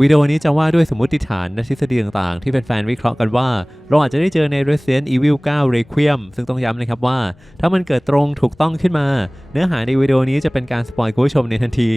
วิดีโอนี้จะว่าด้วยสมมติฐานและทฤษฎีต่างๆ ที่แฟนๆวิเคราะห์กันว่า เราอาจจะได้เจอใน Resident Evil 9 Requiem ซึ่งต้องย้ำนะครับว่า ถ้ามันเกิดตรงถูกต้องขึ้นมา เนื้อหาในวิดีโอนี้จะเป็นการสปอยคุณผู้ชมในทันที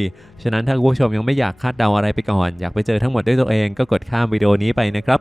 ฉะนั้นถ้าคุณผู้ชมยังไม่อยากคาดเดาอะไรไปก่อน อยากไปเจอทั้งหมดด้วยตัวเองก็กดข้ามวิดีโอนี้ไปนะครับ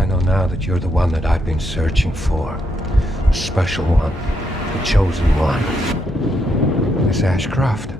I know now that you're the one that I've been searching for. The special one. The chosen one. Miss Ashcroft.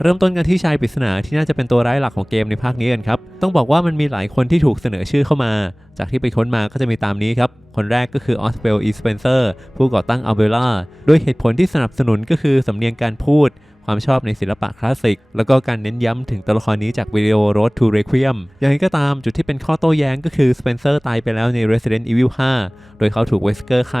เริ่มต้นกันที่ชายปริศนาที่น่าจะเป็นตัวร้ายหลักของเกมในภาคนี้กันครับ ต้องบอกว่ามันมีหลายคนที่ถูกเสนอชื่อเข้ามา จากที่ไปค้นมาก็จะมีตามนี้ครับ คนแรกก็คือออสเบลอีสเปนเซอร์ผู้ก่อตั้งอัลเบล่าด้วยเหตุผลที่สนับสนุนก็คือสำเนียงการพูด ความชอบในศิลปะคลาสสิก แล้วก็การเน้นย้ำถึงตัวละครนี้จากวิดีโอ Road to Requiem อย่างไรก็ตามจุดที่เป็นข้อโต้แย้งก็คือสเปนเซอร์ตายไปแล้วใน Resident Evil 5 โดยเขาถูกเวสเกอร์ฆ่า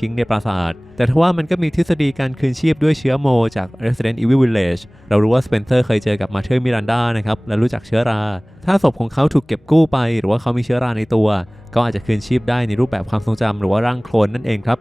ทิ้งในปราสาท แต่ทว่ามันก็มีทฤษฎีการคืนชีพด้วยเชื้อโมจาก Resident Evil Village เรารู้ว่าสเปนเซอร์เคยเจอกับมาเธอร์มิรันดานะครับและรู้จักเชื้อรา ถ้าศพของเขาถูกเก็บกู้ไป หรือว่าเขามีเชื้อราในตัว ก็อาจจะคืนชีพได้ในรูปแบบความทรงจำหรือว่าร่างโคลนนั่นเองครับ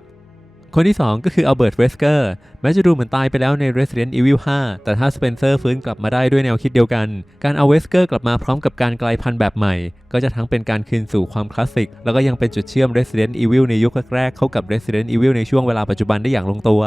คนที่ 2 ก็คืออัลเบิร์ต เวสเกอร์ แม้จะดูเหมือนตายไปแล้วใน Resident Evil 5 แต่ถ้าสเปนเซอร์ฟื้นกลับมาได้ด้วยแนวคิดเดียวกัน การเอาเวสเกอร์กลับมาพร้อมกับการกลายพันธุ์แบบใหม่ ก็จะทั้งเป็นการคืนสู่ความคลาสสิก แล้วก็ยังเป็นจุดเชื่อม Resident Evil ในยุคแรกๆเข้ากับ Resident Evil ในช่วงเวลาปัจจุบันได้อย่างลงตัว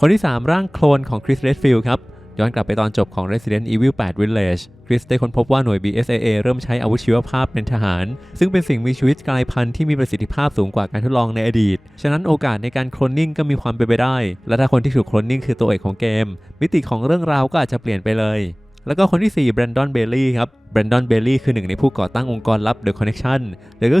คนที่ 3 ร่างโคลนของคริสเรดฟิลด์ครับ ย้อนกลับไปตอนจบของ Resident Evil 8 Village คริสได้ค้นพบว่าหน่วย BSAA เริ่มใช้อาวุธชีวภาพเป็นทหาร ซึ่งเป็นสิ่งมีชีวิตกลายพันธุ์ที่มีประสิทธิภาพสูงกว่าการทดลองในอดีต ฉะนั้นโอกาสในการโคลนนิ่งก็มีความเป็นไปได้ และถ้าคนที่ถูกโคลนนิ่งคือตัวเอกของเกม มิติของเรื่องราวก็อาจจะเปลี่ยนไปเลยแล้วก็คนที่ 4 แบรนดอน เบลลี่ครับ แบรนดอน เบลลี่คือหนึ่งในผู้ก่อตั้งองค์กรลับ The Connection หรือก็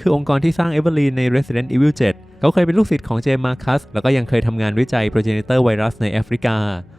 คือองค์กรที่สร้างเอเวอร์ลีนใน Resident Evil 7 เขาเคยเป็นลูกศิษย์ของเจมมาคัส แล้วก็ยังเคยทำงานวิจัย progenitor virus ในแอฟริกา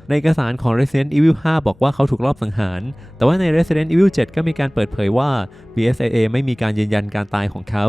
ในเอกสารของ Resident Evil 5 บอกว่าเขาถูกลอบสังหาร แต่ว่าใน Resident Evil 7 ก็มีการเปิดเผยว่า BSAA ไม่มีการยืนยันการตายของเขา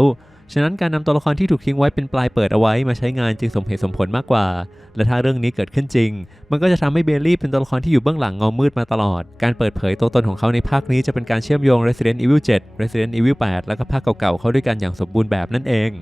ฉะนั้นการนำตัวละครที่ถูกทิ้งไว้เป็นปลายเปิดเอาไว้มาใช้งานจึงสมเหตุสมผลมากกว่า และถ้าเรื่องนี้เกิดขึ้นจริง มันก็จะทำให้เบลลี่เป็นตัวละครที่อยู่เบื้องหลังเงามืดมาตลอด การเปิดเผยตัวตนของเขาในภาคนี้จะเป็นการเชื่อมโยง Resident Evil 7 Resident Evil 8 แล้วก็ภาคเก่าๆเข้าด้วยกันอย่างสมบูรณ์แบบนั่นเอง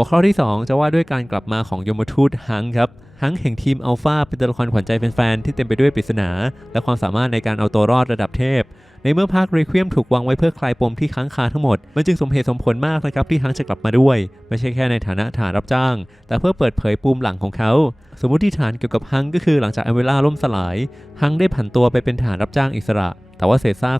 หัวข้อที่ 2 จะว่าด้วยการกลับมาของยมทูตฮังครับฮังแห่งทีมอัลฟาเป็นตัวละครขวัญใจแฟนๆที่เต็มไปด้วยปริศนา และความสามารถในการเอาตัวรอดระดับเทพ ในเมื่อภาคเรควียมถูกวางไว้เพื่อคลายปมที่ค้างคาทั้งหมด มันจึงสมเหตุสมผลมากนะครับที่ฮังจะกลับมาด้วย ไม่ใช่แค่ในฐานะฐานรับจ้าง แต่เพื่อเปิดเผยปูมหลังของเขา สมมติฐานเกี่ยวกับฮังก็คือหลังจากอเวล่าล่มสลายฮังได้ผันตัวไปเป็นฐานรับจ้างอิสระ แต่ว่าเศษซาก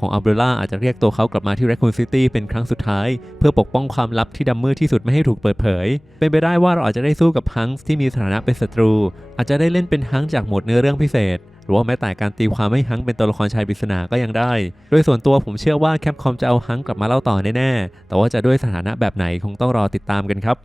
ของอัลเบล่าอาจจะเรียกตัวเขากลับมาที่แรคคูนซิตี้เป็นครั้งสุดท้าย เพื่อปกป้องความลับที่ดำมืดที่สุดไม่ให้ถูกเปิดเผย เป็นไปได้ว่าเราอาจจะได้สู้กับฮังส์ที่มีสถานะเป็นศัตรู อาจจะได้เล่นเป็นฮังส์จากโหมดเนื้อเรื่องพิเศษหรือว่าแม้แต่การตีความให้ฮังเป็นตัวละครชายปริศนาก็ยังได้ โดยส่วนตัวผมเชื่อว่าแคปคอมจะเอาฮังกลับมาเล่าต่อแน่ๆ แต่ว่าจะด้วยสถานะแบบไหนคงต้องรอติดตามกันครับ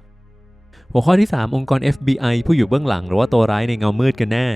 หัวข้อที่ 3 องค์กร FBI ผู้อยู่เบื้องหลังหรือว่าตัวร้ายในเงามืดกันแน่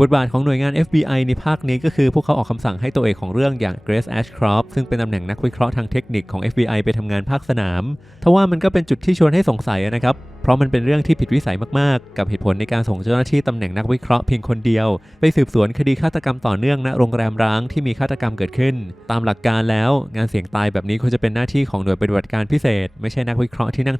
บทบาทของหน่วยงาน FBI ในภาคนี้ก็คือพวกเขาออกคำสั่งให้ตัวเอกของเรื่องอย่าง Grace Ashcroft ซึ่งเป็นตำแหน่งนักวิเคราะห์ทางเทคนิคของ FBI ไปทำงานภาคสนาม ทว่ามันก็เป็นจุดที่ชวนให้สงสัยนะครับ เพราะมันเป็นเรื่องที่ผิดวิสัยมากๆ กับเหตุผลในการส่งเจ้าหน้าที่ตำแหน่งนักวิเคราะห์เพียงคนเดียว ไปสืบสวนคดีฆาตกรรมต่อเนื่องณโรงแรมร้างที่มีฆาตกรรมเกิดขึ้น ตามหลักการแล้ว งานเสี่ยงตายแบบนี้ควรจะเป็นหน้าที่ของหน่วยปฏิบัติการพิเศษ ไม่ใช่นักวิเคราะห์ที่นั่ง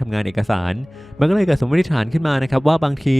ทำงานเอกสาร มันก็เลยเกิดสมมติฐานขึ้นมานะครับว่าบางที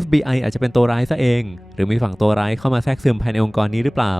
FBI อาจจะเป็นตัวร้ายซะเอง หรือมีฝั่งตัวร้ายเข้ามาแทรกซึมภายในองค์กรนี้หรือเปล่า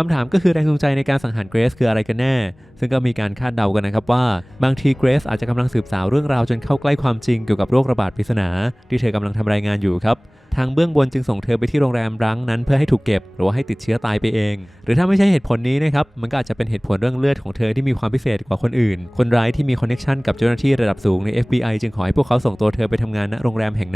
คำถามก็คือแรงจูงใจในการสังหารเกรซคืออะไรกันแน่ ซึ่งก็มีการคาดเดากันนะครับว่า บางทีเกรซอาจจะกำลังสืบสาวเรื่องราวจนเข้าใกล้ความจริงเกี่ยวกับโรคระบาดปริศนาที่เธอกำลังทำรายงานอยู่ครับทางเบื้องบนจึงส่งเธอไปที่โรงแรมร้งนั้นเพื่อให้ถูกเก็บ หรือว่าให้ติดเชื้อตายไปเอง หรือถ้าไม่ใช่เหตุผลนี้นะครับ มันก็อาจจะเป็นเหตุผลเรื่องเลือดของเธอที่มีความพิเศษกว่าคนอื่น คนร้ายที่มีคอนเนคชันกับเจ้าหน้าที่ระดับสูงใน FBI จึงขอให้พวกเขาส่งตัวเธอไปทำงานณโรงแรมแห่ง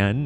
นั้น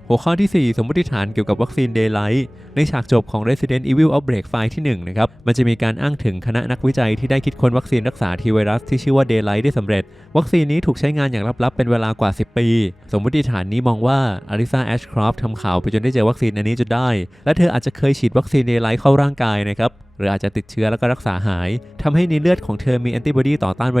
หัวข้อที่ 4 สมมติฐานเกี่ยวกับวัคซีน Daylight ในฉากจบของ Resident Evil Outbreak ไฟล์ที่1นะครับ มันจะมีการอ้างถึงคณะนักวิจัยที่ได้คิดค้นวัคซีนรักษาทีไวรัสที่ชื่อว่า Daylight ได้สำเร็จ วัคซีนนี้ถูกใช้งานอย่างลับๆ เป็นเวลากว่า 10 ปี สมมติฐานนี้มองว่าอาริซาแอชครอฟทำข่าวไปจนได้เจอวัคซีนอันนี้จนได้ และเธออาจจะเคยฉีดวัคซีน Daylight เข้าร่างกายนะครับหรืออาจจะติดเชื้อแล้วก็รักษาหายทำให้ในเลือดของเธอมีแอนติบอดีต่อต้านไว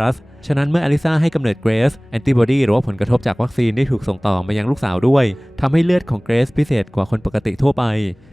รัส ฉะนั้นเมื่ออลิซาให้กำเนิดเกรซแอนติบอดีหรือว่าผลกระทบจากวัคซีนได้ถูกส่งต่อมายังลูกสาวด้วยทำให้เลือดของเกรซพิเศษกว่าคนปกติทั่วไป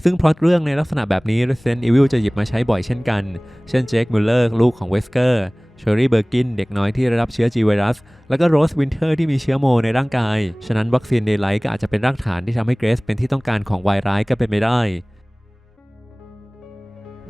ซึ่งพล็อตเรื่องในลักษณะแบบนี้ Resident Evil จะหยิบมาใช้บ่อยเช่นกัน เช่นเจคมิลเลอร์ลูกของเวสเกอร์เชอรี่เบอร์กินเด็กน้อยที่ได้รับเชื้อจีไวรัส แล้วก็โรสวินเทอร์ที่มีเชื้อโมในร่างกาย ฉะนั้นวัคซีนเดย์ไลท์ก็อาจจะเป็นรากฐานที่ทำให้เกรซเป็นที่ต้องการของวายร้ายก็เป็นไปได้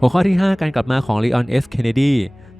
หัวข้อที่ 5 การกลับมาของ Leon S. Kennedy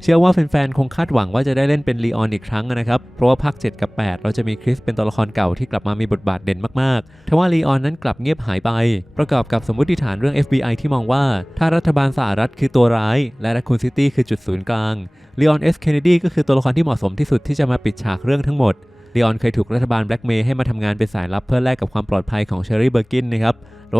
เชื่อว่าแฟนๆ คงคาดหวังว่าจะได้เล่นเป็นลีออนอีกครั้งนะครับ เพราะว่าภาค 7 กับ 8 เราจะมีคริสเป็นตัวละครเก่าที่กลับมามีบทบาทเด่นมากๆทว่าลีออนนั้นกลับเงียบหายไป ประกอบกับสมมติฐานเรื่อง FBI ที่มองว่า ถ้ารัฐบาลสหรัฐคือตัวร้าย และแรคคูนซิตี้คือจุดศูนย์กลางลีออนเอสเคนเนดีก็คือตัวละครที่เหมาะสมที่สุดที่จะมาปิดฉากเรื่องทั้งหมดลีออนเคยถูกรัฐบาลแบล็กเมย์ให้มาทำงานเป็นสายลับเพื่อแลกกับความปลอดภัยของเชอร์รี่เบอร์กินนะครับหรือ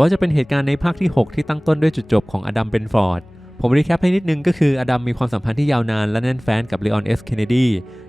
ว่าจะเป็นเหตุการณ์ในภาคที่ 6 ที่ตั้งต้นด้วยจุดจบของอดัมเบนฟอร์ด ผมรีแคปให้นิดนึงก็คืออดัมมีความสัมพันธ์ที่ยาวนานและแน่นแฟ้นกับเลออนเอสเคนเนดี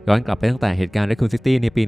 ย้อนกลับไปตั้งแต่เหตุการณ์ Raccoon City ในปี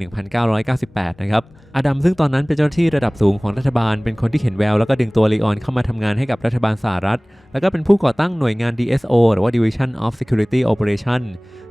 1998 นะครับ อดัมซึ่งตอนนั้นเป็นเจ้าหน้าที่ระดับสูงของรัฐบาล เป็นคนที่เห็นแววแล้วก็ดึงตัวเลออนเข้ามาทำงานให้กับรัฐบาลสหรัฐ แล้วก็เป็นผู้ก่อตั้งหน่วยงาน DSO หรือว่า Division of Security Operation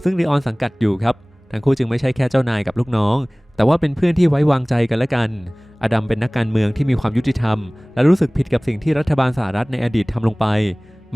ซึ่งเลออนสังกัดอยู่ครับ ทั้งคู่จึงไม่ใช่แค่เจ้านายกับลูกน้อง แต่ว่าเป็นเพื่อนที่ไว้วางใจกันและกัน อดัมเป็นนักการเมืองที่มีความยุติธรรม และรู้สึกผิดกับสิ่งที่รัฐบาลสหรัฐในอดีตทำลงไป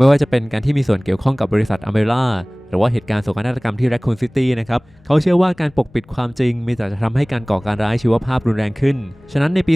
ไม่ว่าจะเป็นการที่มีส่วนเกี่ยวข้องกับบริษัทอเมร่าหรือว่าเหตุการณ์โศกนาฏกรรมที่แรคคูนซิตี้นะครับเขาเชื่อว่าการปกปิดความจริงมีแต่จะทำให้การก่อการร้ายชีวภาพรุนแรงขึ้น ฉะนั้นในปี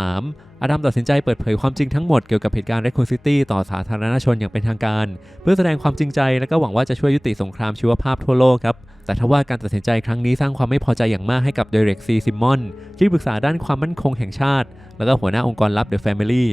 2013 อดัมตัดสินใจเปิดเผยความจริงทั้งหมดเกี่ยวกับเหตุการณ์แรคคูนซิตี้ต่อสาธารณชนอย่างเป็นทางการ เพื่อแสดงความจริงใจและก็หวังว่าจะช่วยยุติสงครามชีวภาพทั่วโลกครับแต่ทว่าการตัดสินใจครั้งนี้สร้างความไม่พอใจอย่างมากให้กับเดเร็กซีซิมอนที่ปรึกษาด้านความมั่นคงแห่งชาติ แล้วก็หัวหน้าองค์กรลับ The Family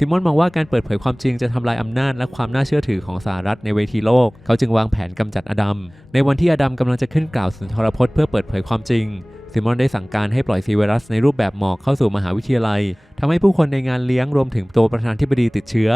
ซิมอนมองว่าการเปิดเผยความจริงจะทำลายอำนาจและความน่าเชื่อถือของสหรัฐในเวทีโลก เขาจึงวางแผนกำจัดอดัม ในวันที่อดัมกำลังจะขึ้นกล่าวสุนทรพจน์เพื่อเปิดเผยความจริงซิมอนได้สั่งการให้ปล่อยซีไวรัสในรูปแบบหมอกเข้าสู่มหาวิทยาลัยทำให้ผู้คนในงานเลี้ยงรวมถึงตัวประธานธิบดีติดเชื้อ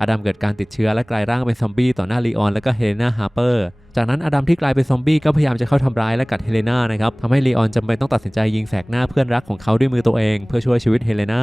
อดัมเกิดการติดเชื้อและกลายร่างเป็นซอมบี้ต่อหน้าลีออนและก็เฮเลนาฮาร์เปอร์ จากนั้นอดัมที่กลายเป็นซอมบี้ก็พยายามจะเข้าทำร้ายและกัดเฮเลนานะครับทำให้ลีออนจำเป็นต้องตัดสินใจยิงแสกหน้าเพื่อนรักของเขาด้วยมือตัวเอง เพื่อช่วยชีวิตเฮเลนา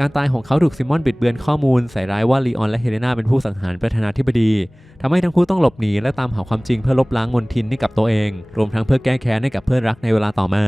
การตายของเขาถูกซิมอนบิดเบือนข้อมูลใส่ร้ายว่าลีออนและเฮเลนาเป็นผู้สังหารประธานาธิบดีทำให้ทั้งคู่ต้องหลบหนีและตามหาความจริงเพื่อลบล้างมนทินให้กับตัวเอง รวมทั้งเพื่อแก้แค้นให้กับเพื่อนรักในเวลาต่อมา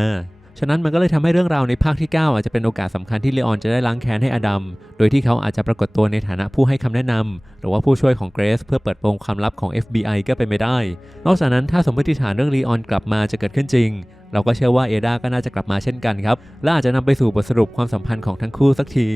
ฉะนั้นมันก็เลยทำให้เรื่องราวในภาคที่ 9 อาจจะเป็นโอกาสสำคัญที่เลออนจะได้ล้างแค้นให้อดัม โดยที่เขาอาจจะปรากฏตัวในฐานะผู้ให้คำแนะนำหรือว่าผู้ช่วยของเกรซเพื่อเปิดโปงความลับของ FBI ก็เป็นไปได้ นอกจากนั้นถ้าสมมติฐานเรื่องลีออนกลับมาจะเกิดขึ้นจริง เราก็เชื่อว่าเอดาก็น่าจะกลับมาเช่นกันครับ และอาจจะนำไปสู่บทสรุปความสัมพันธ์ของทั้งคู่สักที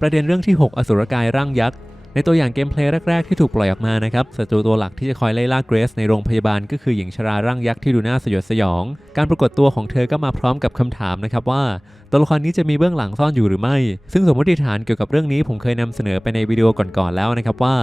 ประเด็นเรื่องที่ 6 อสุรกายร่างยักษ์ ในตัวอย่างเกมเพลย์แรก ๆ ที่ถูกปล่อยออกมานะครับศัตรูตัวหลักที่จะคอยไล่ล่าเกรซในโรงพยาบาลก็คือหญิงชราร่างยักษ์ที่ดูน่าสยดสยอง การปรากฏตัวของเธอก็มาพร้อมกับคำถามนะครับว่าตัวละครนี้จะมีเบื้องหลังซ่อนอยู่หรือไม่ ซึ่งสมมติฐานเกี่ยวกับเรื่องนี้ผมเคยนำเสนอไปในวิดีโอก่อนๆแล้วนะครับว่า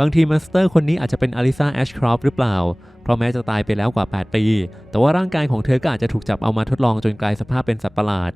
บางทีมอนสเตอร์คนนี้อาจจะเป็นอลิซาแอชครอฟหรือเปล่า เพราะแม้จะตายไปแล้วกว่า 8 ปี แต่ว่าร่างกายของเธอก็อาจจะถูกจับเอามาทดลองจนกลายสภาพเป็นสัตว์ประหลาด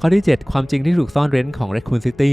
ข้อที่ 7 ความจริงที่ถูกซ่อนเร้นของ Raccoon City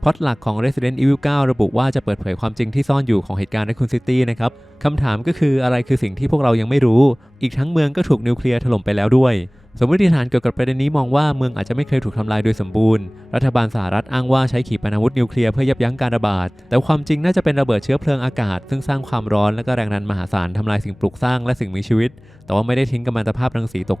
พ็อตหลักของ Resident Evil 9 ระบุว่าจะเปิดเผยความจริงที่ซ่อนอยู่ของเหตุการณ์ Raccoon City นะครับคำถามก็คืออะไรคือสิ่งที่พวกเรายังไม่รู้ อีกทั้งเมืองก็ถูกนิวเคลียร์ถล่มไปแล้วด้วย สมมติฐานเกี่ยวกับประเด็นนี้มองว่าเมืองอาจจะไม่เคยถูกทำลายโดยสมบูรณ์ รัฐบาลสหรัฐอ้างว่าใช้ขีปนาวุธนิวเคลียร์เพื่อยับยั้งการระบาด แต่ความจริงน่าจะเป็นระเบิดเชื้อเพลิงอากาศ ซึ่งสร้างความร้อนและก็แรงดันมหาศาลทำลายสิ่งปลูกสร้างและสิ่งมีชีวิต แต่ว่าไม่ได้ทิ้งกัมมันตภาพรังสีตก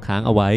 ค้างเอาไว้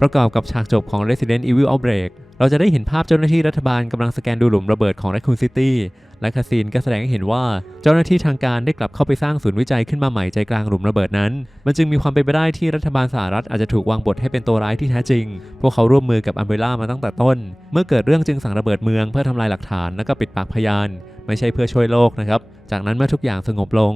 ประกอบกับฉากจบของ Resident Evil Outbreak เราจะได้เห็นภาพเจ้าหน้าที่รัฐบาลกำลังสแกนดูหลุมระเบิดของ Raccoon City และคาซีนก็แสดงให้เห็นว่าเจ้าหน้าที่ทางการได้กลับเข้าไปสร้างศูนย์วิจัยขึ้นมาใหม่ใจกลางหลุมระเบิดนั้น มันจึงมีความเป็นไปได้ที่รัฐบาลสหรัฐอาจจะถูกวางบทให้เป็นตัวร้ายที่แท้จริง พวกเขาร่วมมือกับอัมเบร่ามาตั้งแต่ต้น เมื่อเกิดเรื่องจึงสั่งระเบิดเมืองเพื่อทำลายหลักฐานและก็ปิดปากพยาน ไม่ใช่เพื่อช่วยโลกนะครับ จากนั้นเมื่อทุกอย่างสงบลง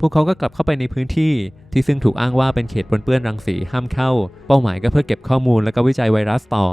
พวกเขาก็กลับเข้าไปในพื้นที่ ที่ซึ่งถูกอ้างว่าเป็นเขตปนเปื้อนรังสีห้ามเข้า เป้าหมายก็เพื่อเก็บข้อมูลและก็วิจัยไวรัสต่อ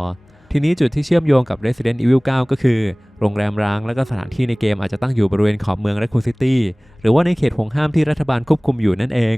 ทีนี้จุดที่เชื่อมโยงกับ Resident Evil 9 ก็คือ โรงแรมร้างและก็สถานที่ในเกมอาจจะตั้งอยู่บริเวณขอบเมือง Raccoon City หรือว่าในเขตห่วงห้ามที่รัฐบาลควบคุมอยู่นั่นเอง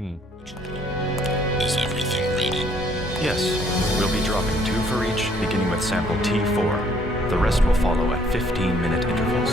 Is everything ready? Yes, we'll be dropping two for each, beginning with sample T4. The rest will follow at 15 minute intervals.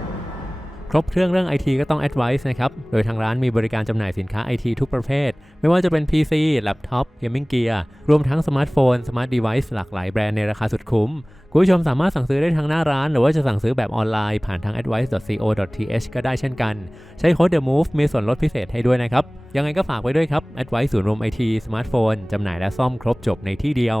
ครบเครื่องเรื่อง IT ก็ต้อง Advice นะครับ โดยทางร้านมีบริการจำหน่ายสินค้า IT ทุกประเภท ไม่ว่าจะเป็น PC แล็ปท็อป Gaming Gear รวมทั้งสมาร์ทโฟน สมาร์ทเดเวิ์หลากหลายแบรนด์ในราคาสุดคุ้ม คุณผู้ชมสามารถสั่งซื้อได้ทางหน้าร้าน หรือว่าจะสั่งซื้อแบบออนไลน์ผ่านทาง advice.co.th ก็ได้เช่นกัน ใช้โค้ด The Move มีส่วนลดพิเศษให้ด้วยนะครับ ยังไงก็ฝากไว้ด้วยครับ Advice ศูนย์รวม IT สมาร์ทโฟนจำหน่ายและซ่อมครบจบในที่เดียว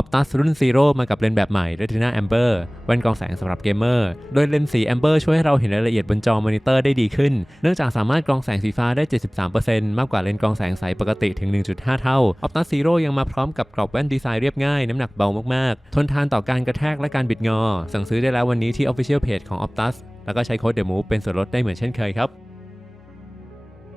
Optus รุ่น Zero มากับเลนส์แบบใหม่ Retina Amber แว่นกรองแสงสำหรับเกมเมอร์ โดยเลนส์สี Amber ช่วยให้เราเห็นรายละเอียดบนจอมอนิเตอร์ได้ดีขึ้น เนื่องจากสามารถกรองแสงสีฟ้าได้ 73%มากกว่าเลนส์กรองแสงใสปกติถึง 1.5 เท่า Optus Zero ยังมาพร้อมกับกรอบแว่นดีไซน์เรียบง่าย น้ำหนักเบามากๆ ทนทานต่อการกระแทกและการบิดงอ สั่งซื้อได้แล้ววันนี้ที่ Official Page ของ Optus แล้วก็ใช้โค้ด The Move เป็นส่วนลดได้เหมือนเช่นเคยครับ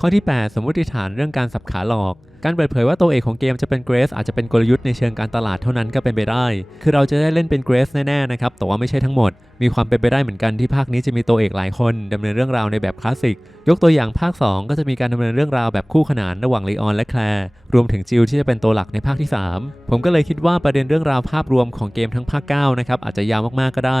ข้อที่ 8 สมมติฐานเรื่องการสับขาหลอก การเปิดเผยว่าตัวเอกของเกมจะเป็นเกรซอาจจะเป็นกลยุทธ์ในเชิงการตลาดเท่านั้นก็เป็นไปได้ คือเราจะได้เล่นเป็นเกรซแน่ๆนะครับ แต่ว่าไม่ใช่ทั้งหมด มีความเป็นไปได้เหมือนกันที่ภาคนี้จะมีตัวเอกหลายคนดำเนินเรื่องราวในแบบคลาสสิก ยกตัวอย่างภาค 2 ก็จะมีการดำเนินเรื่องราวแบบคู่ขนานระหว่างลีออนและแคลร์ รวมถึงจิลที่จะเป็นตัวหลักในภาคที่ 3 ผมก็เลยคิดว่าประเด็นเรื่องราวภาพรวมของเกมทั้งภาค9นะครับอาจจะยาวมากๆก็ได้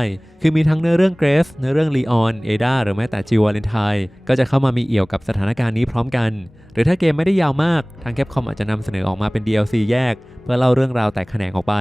คือมีทั้งเนื้อเรื่องเกรซเนื้อเรื่องลีออนเอดาหรือแม้แต่จิลวาเลนไทน์ก็จะเข้ามามีเอี่ยวกับสถานการณ์นี้พร้อมกัน หรือถ้าเกมไม่ได้ยาวมาก ทางแคปคอมอาจจะนำเสนอออกมาเป็น DLC แยก เพื่อเล่าเรื่องราวแตกแขนงออกไป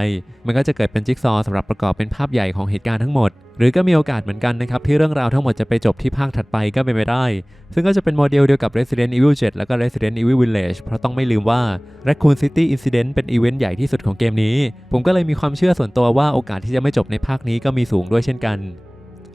มันก็จะเกิดเป็นจิ๊กซอว์สำหรับประกอบเป็นภาพใหญ่ของเหตุการณ์ทั้งหมด หรือก็มีโอกาสเหมือนกันนะครับที่เรื่องราวทั้งหมดจะไปจบที่ภาคถัดไปก็เป็นไปได้ ซึ่งก็จะเป็นโมเดลเดียวกับ Resident Evil 7 แล้วก็ Resident Evil Village เพราะต้องไม่ลืมว่า Raccoon City Incident เป็นอีเวนต์ใหญ่ที่สุดของเกมนี้ ผมก็เลยมีความเชื่อส่วนตัวว่าโอกาสที่จะไม่จบในภาคนี้ก็มีสูงด้วยเช่นกัน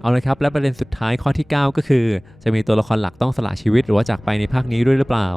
เอาเลยครับและประเด็นสุดท้ายข้อที่ 9 ก็คือ จะมีตัวละครหลักต้องสละชีวิต หรือว่าจากไปในภาคนี้ด้วยหรือเปล่า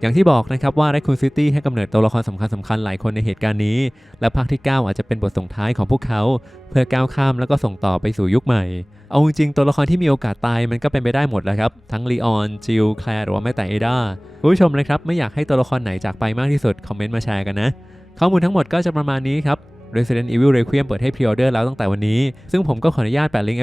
อย่างที่บอกนะครับว่า Raccoon City ให้กำเนิดตัวละครสำคัญสำคัญๆหลายคนในเหตุการณ์นี้ และภาคที่ 9 อาจจะเป็นบทส่งท้ายของพวกเขา เพื่อก้าวข้ามแล้วก็ส่งต่อไปสู่ยุคใหม่ เอาจริงๆตัวละครที่มีโอกาสตายมันก็เป็นไปได้หมดแหล้วครับทั้งลีออนจิลแคลร์หรือว่าแม้แต่เอดาคุณผู้ชมเลยครับไม่อยากให้ตัวละครไหนจากไปมากที่สุดคอมเมนต์มาแชร์กันนะข้อมูลทั้งหมดก็จะประมาณนี้ครับ Resident Evil Requiem เปิดให้พรีออเดอร์แล้วตั้งแต่วันนี้ ซึ่งผมก็ขออนุญาตแปะลิงก์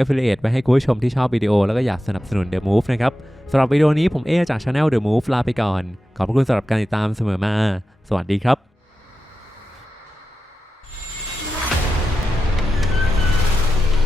affiliate ไว้ให้คุณผู้ชมที่ชอบวิดีโอแล้วก็อยากสนับสนุน The Move นะครับสำหรับวิดีโอนี้ผมเอจาก Channel The Move ลาไปก่อน ขอบพระคุณสำหรับการติดตามเสมอมา สวัสดีครับ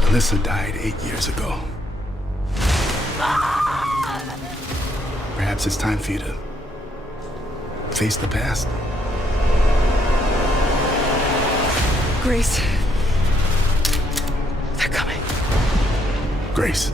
Alyssa died eight years ago. Perhaps it's time for you to face the past. Grace. They're coming. Grace,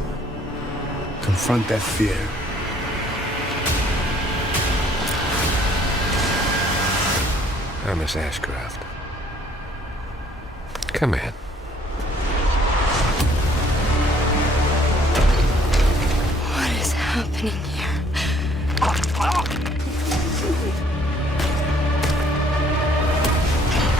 confront that fear. I'm Miss Ashcraft. Come in. What is happening here?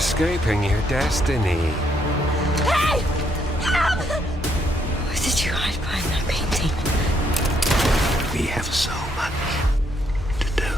Escaping your destiny. What did you hide behind that painting? We have so much to do.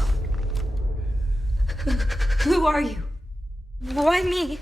Who are you? Why me?